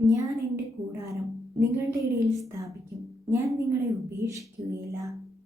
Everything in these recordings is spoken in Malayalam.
ഞാൻ എന്റെ കൂടാരം നിങ്ങളുടെ ഇടയിൽ സ്ഥാപിക്കും. ഞാൻ നിങ്ങളെ ഉപേക്ഷിക്കുകയില്ല.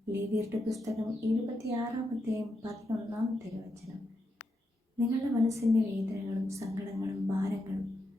ലേവിയരുടെ പുസ്തകം ഇരുപത്തിയാറാം അധ്യായം പതിനൊന്നാം തിരുവചനം. നിങ്ങളുടെ മനസ്സിന്റെ വേദനകളും സങ്കടങ്ങളും ഭാരങ്ങളും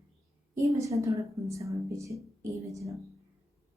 ഈ വചനത്തോടൊപ്പം സമർപ്പിച്ച് ഈ വചനം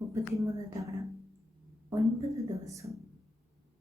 മുപ്പത്തിമൂന്ന് തവണ ഒൻപത് ദിവസം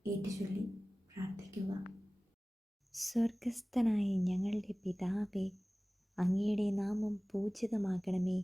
ഏറ്റുചൊല്ലി പ്രാർത്ഥിക്കുക. സ്വർഗസ്ഥനായ ഞങ്ങളുടെ പിതാവേ അങ്ങയുടെ നാമം പൂജിതമാകണമേ.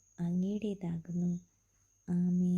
അങ്ങയുടേതാകുന്നു ആമേൻ.